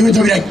夢と未来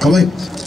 構え。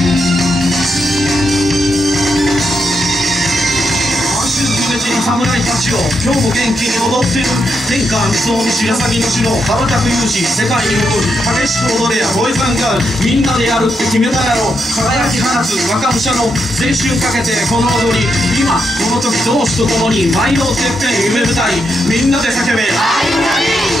元気に踊ってる天下三つ道八木の城羽ばたく勇士世界に残る。激しく踊れやボーイズガールみんなでやるって決めたやろ輝き放つ若武者の青春かけてこの踊り。今この時同志と共に舞のてっぺん夢舞台。みんなで叫べ。愛のの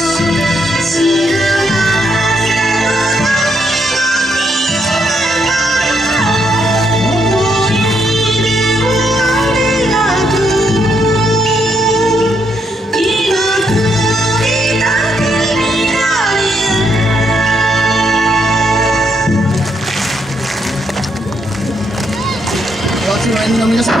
演の皆さん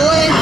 応援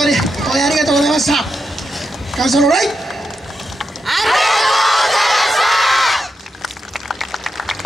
当に応援ありがとうございました。感謝の